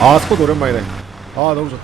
아 스쿼드 오랜만이네 아 너무 좋다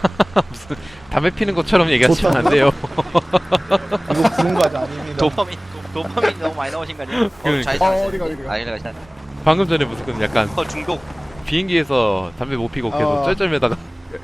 담배 피는 것처럼 얘기하시면 안 돼요. 이거 부른 거 아닙니다 도파민 도, 도파민 너무 많이 나오신 거 아니에요? 그, 잘아 어디가 어디가 아 이래가 잘. 방금 전에 무슨 약간 어 중독. 비행기에서 담배 못 피고 계속 아. 쩔쩔매다가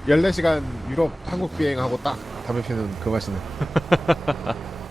14시간 유럽 한국 비행하고 딱 담배 피는 그 맛이네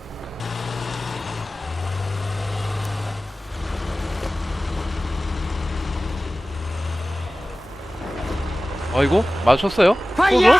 어이구 맞췄어요? 쏘죠?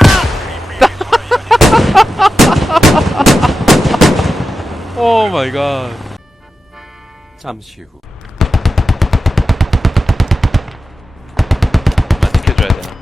오 마이 갓. 잠시 후 아, 지켜줘야 되나?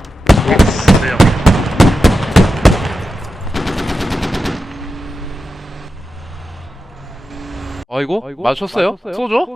어이구 맞췄어요? 쏘죠?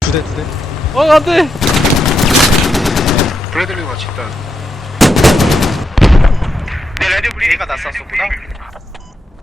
두대 두대 어 안 돼! 브래들리 같이 있다 네 라디오 블리드가 났었구나.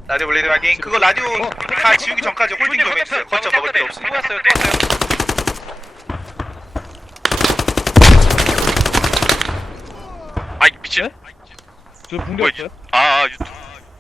라디오 블리드 확인. 그거 라디오 다 지우기 전까지 홀딩 좀 해주세요. 거쳐 먹을 필요 없으니까. 또 왔어요 또 왔어요 아이 미친. 저 붕대 뭐야, 없어요? 아, 유-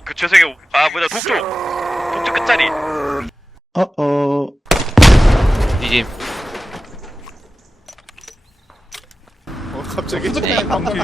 그 죄송해요. 아 뭐냐 독조 독조 끝자리. 어어 디짐 어 갑자기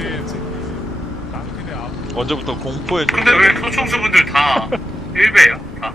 언제부터 공포에 근데 왜 소총수분들 다 1배야 다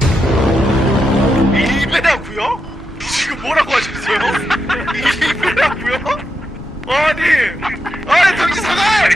1배라고요? 지금 뭐라고 하셨어요? 1배라고요? 아니 아니 당신 사과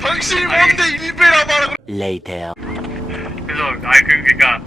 당신이 뭔데 1배라고 하라고 레이테어. 그래서 아니 그 그니까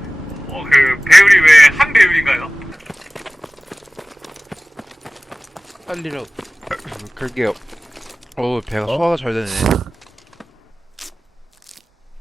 어 그 배율이 왜 한 배율인가요? 빨리라고 그럴게요 어 배가 소화가 잘 되네.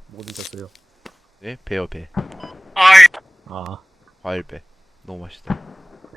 못 잊었어요? 네? 배요 배. 아이. 아, 과일 배. 너무 맛있다.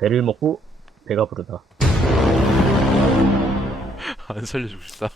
배를 먹고 배가 부르다. 안 살려주고 싶다.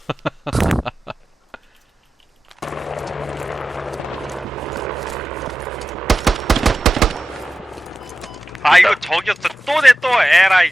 아 이거 저기였어. 또네 또 에라이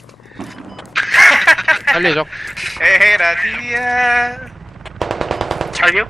살려줘. 에라디야 잘요?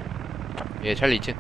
예 찰리 2층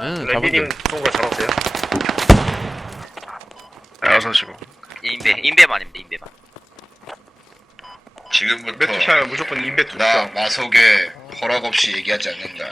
응 랜디님 잡았어요 쏜거 잡았어요? 아 오시고. 인베 인베만입니다 인베만. 지금부터 매투샷 무조건 인베 나 투샷. 마속에 허락 없이 얘기하지 않는다.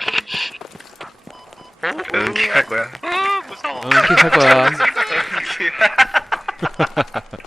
응킥할 거야. 응 킥할 거야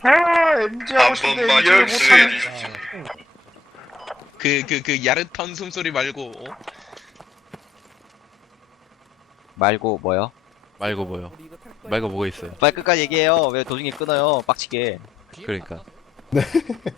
아 MG 하고 한 싶은데 번만 이해를 좀 수혜해 못하네 주십시오. 그 그 그 야릇한 숨소리 말고 어? 말고 뭐요? 말고 뭐요 말고 뭐가 있어요 빨리 끝까지 얘기해요. 왜 도중에 끊어요? 빡치게. 그러니까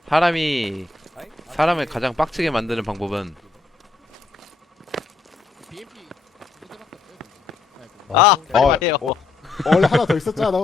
사람이 사람을 가장 빡치게 만드는 방법은 아, 빨리 어, 말해요. 어. 원래 하나 더 있었잖아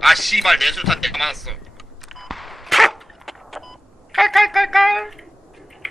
아 씨발 내 술탄 때가 맞았어. 깔깔깔깔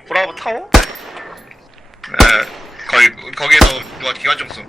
브라보 타워? 에 거기 거기에서 누가 기관총 쏘.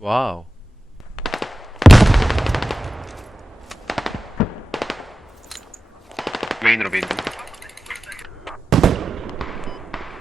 와우 메인으로 메인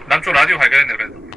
남쪽 라디오 발견했네 그래도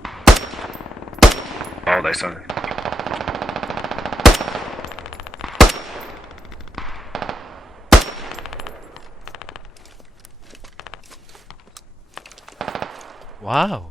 아우 나이스 와우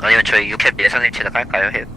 아니면 저희 육회 예산일치다 깔까요? 해.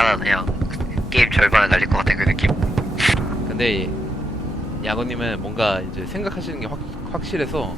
가다가 그냥 게임 절반에 날릴 것 같은 그 느낌. 근데 야구님은 뭔가 이제 생각하시는 게 확, 확실해서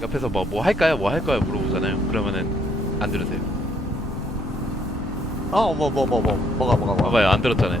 옆에서 뭐 뭐 할까요? 뭐 할까요? 물어보잖아요. 그러면은 안 들으세요. 어, 뭐, 뭐, 뭐, 뭐, 뭐가, 뭐가, 뭐가. 봐봐요. 안 들었잖아요.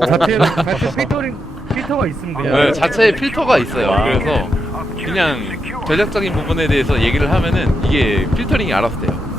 같은 같은 피토링 필터가 있으면 네, 자체에 필터가 있어요. 그래서 그냥 전략적인 부분에 대해서 얘기를 하면은 이게 필터링이 알아서 돼요.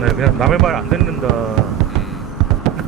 네, 그냥 남의 말 안 듣는다.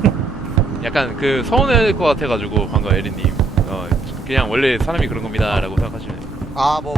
음. 약간 그 서운할 것 같아가지고 방금 에리님 어, 그냥 원래 사람이 그런 겁니다라고 생각하시면 돼요. 아, 뭐,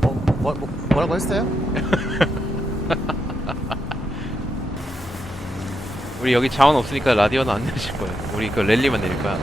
뭐, 뭐, 뭐 뭐라고 했어요? 우리 여기 자원 없으니까 라디오는 안 내실 거예요. 우리 그 랠리만 내릴 거야.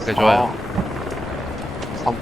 그래 좋아요. 3,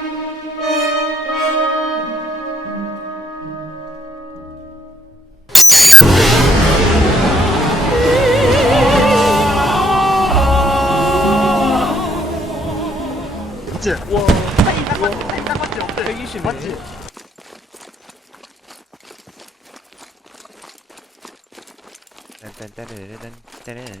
열심히.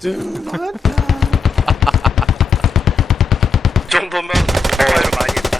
1. 이 정도면 정말 많이 했다.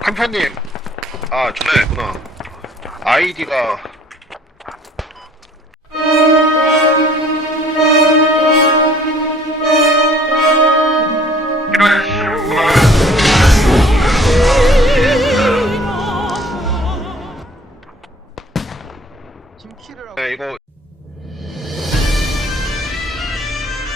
컴퍼님. 아, 저기 있구나. 아이디가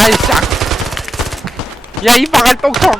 아이 싹! 야이 바갈 똥통!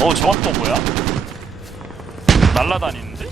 어, 저건 또 뭐야? 날라다니는데?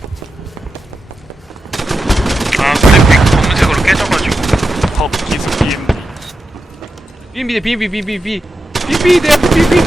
아, 근데 검은색으로 깨져가지고. 겁 기술 BM. 비비 비비 비비 비비 비비 내 앞에 비비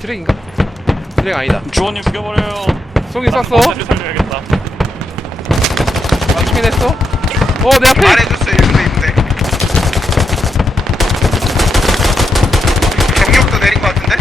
트랙인가? 트랙 아니다 주원님 죽여버려요. 송이 쐈어? 를 살려야겠다. 맞추긴 했어? 어 내 앞에! 말해줬어요, 일부러 있는데. 경력도 내린 것 같은데?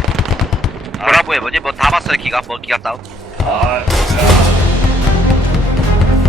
브라보에 뭐지? 뭐 다 봤어요 기가 뭐 기가 다운 아, 진짜.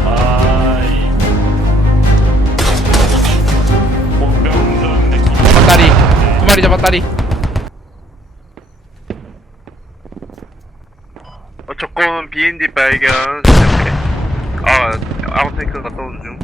아이. 본병전 느낌. 잡았다리 두 마리 잡았다리 어, 조건 BND 발견. 아, 아웃테이크가 떠오르 중.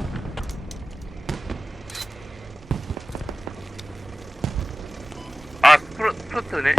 아, 프로, 프로트네.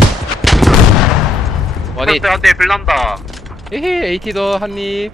원이 프로트 한대 빌란다. 에헤 AT도 한 입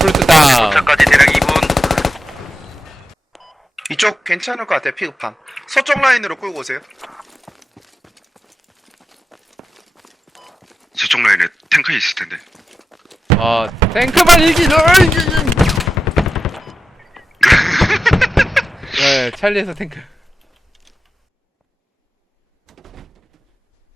프루트 다운 도착까지 대략 2분 이쪽 괜찮을 것 같아요, 피급함. 서쪽 라인으로 끌고 오세요. 저쪽 라인에 탱크 있을 텐데. 아 탱크만 이기죠 네 찰리에서 탱크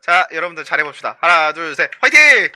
자, 여러분들 잘해봅시다. 하나, 둘, 셋, 화이팅!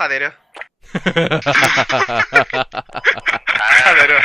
다 내려. 다 내려.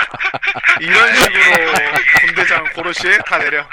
이런 식으로 군대장 고로시 다 내려.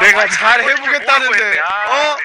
내가 잘 해보겠다는데, 어?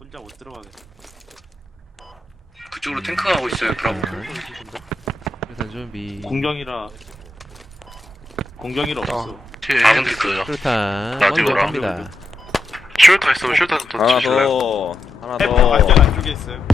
혼자 못 들어가겠어. 그쪽으로 탱크 가고 있어요, 브라보. 일단 준비 공경이라. 공경이라 없어. 다음 탱크요. 라디오 먼저 라디오. 갑니다 슈터 있으면 슈터 더? 하나 햇 더. 발전 안쪽에 있어요.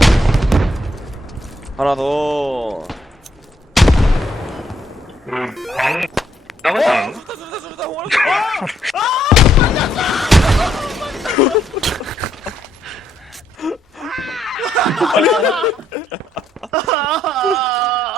하나 더. 않았나?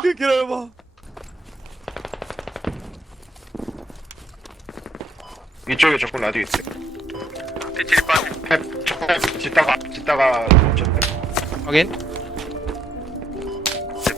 기다려봐. 이쪽에 조건 라디오 조건 짓다가, 짓다가, 저 확인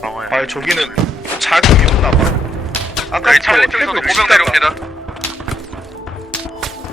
방어야. 아 저기는 자극이 없나 봐 아까 여기 찰리 쪽에서도 씹다가 내려옵니다.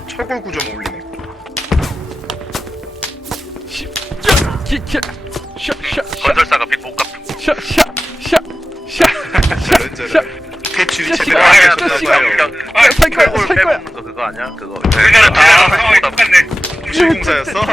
철골 구점 올리네 건설사가 빚못 갚은. 저런저런 대출이 제대로 아, 안 야, 되셨나 그 봐요 지금 살 거야, 철골 살 거야. 빼먹는 거 그거 아니야? 그거. 우리나라 아 상황이 똑같네 공시공사였어?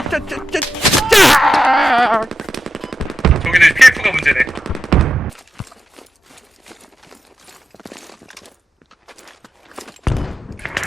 저기는 PF가 문제네.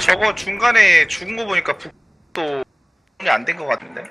저거 중간에 죽은 거 보니까 북도 안된 거 같은데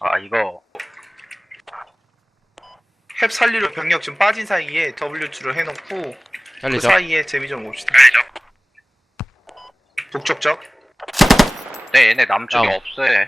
아 이거 햅 살리로 병력 좀 빠진 사이에 W줄을 해놓고 그 찰리죠 사이에 재미 좀 봅시다 북쪽적 네 얘네 남쪽에 다운. 없어요.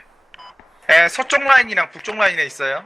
에 서쪽 라인이랑 북쪽 라인에 있어요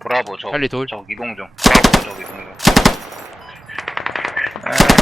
브라보 저. 찰리 돌 저 이동 중. 브라보 저 이동 중.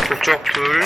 에 북쪽 둘.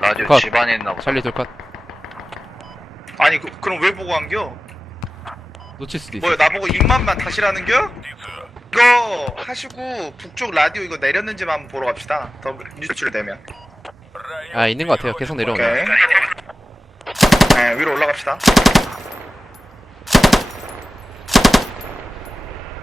라디오 컷. 집안에 있나 보다. 찰리 돌컷. 아니 그, 그럼 왜 보고 안겨? 놓칠 수도 있어. 뭐야 나보고 입만만 다시라는겨? 이거 하시고 북쪽 라디오 이거 내렸는지만 한번 보러 갑시다. 더 뉴스를 내면. 아 있는 것 같아요. 계속 오케이. 네 위로 올라갑시다.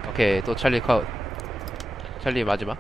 오케이 또 찰리 컷. 찰리 마지막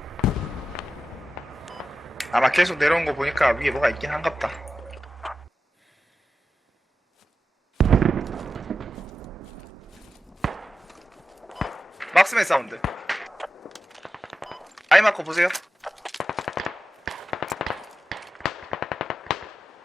아마 계속 내려온 거 보니까 위에 뭐가 있긴 한갑다. 막스맨 사운드. 아이마커 보세요.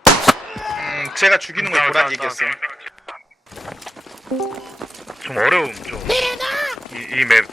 음 제가 죽이는 걸 보란 얘기였어요. 좀 어려움 좀. 이 이 맵.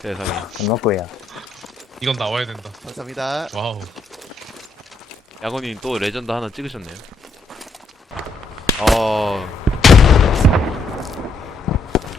세상에 이건 나와야 된다. 감사합니다. 와우. 야건님 또 레전드 하나 찍으셨네요 어...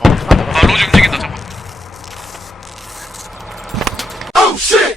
아 로즈 움직인다 저거.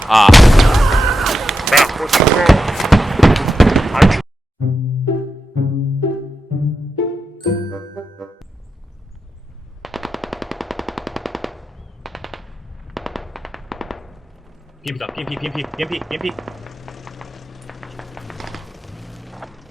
아 야, 뭐 이거. BMP BMP BMP BMP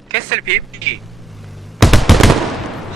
캐슬 BMP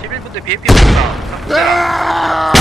11분대 BMP 니다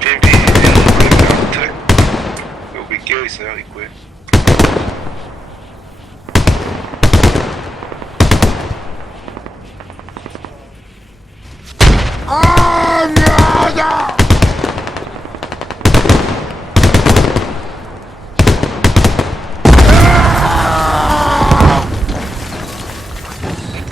BMP 여기 끼어 있어요 입구에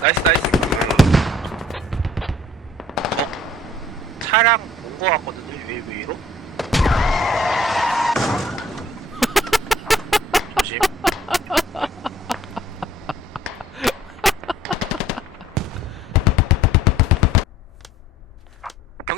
나이스 나이스. 어? 차량 온거 같거든요 위, 위로 조심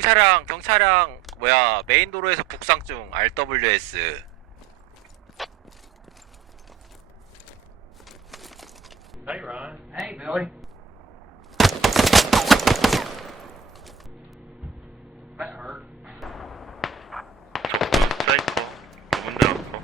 경차량 경차량 뭐야 메인 도로에서 북상 중 RWS 사이코. 문제 없고.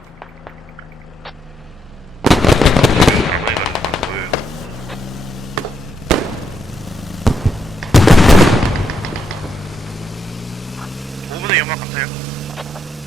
오분의 연막 감사해요.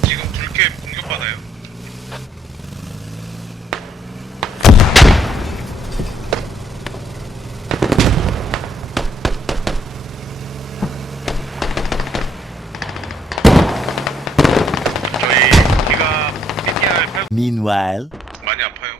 지금 불캠 공격받아요. 저희 기가 PTR 8 Meanwhile. 많이 아파요.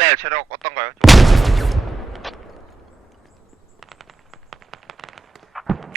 BTR 체력 어떤가요?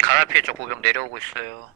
가나피에 쪽 보병 내려오고 있어요.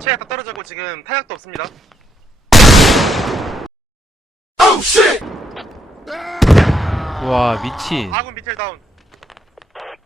체력 다 떨어지고 지금 타약도 없습니다. 와 미친. 아군 밑에 다운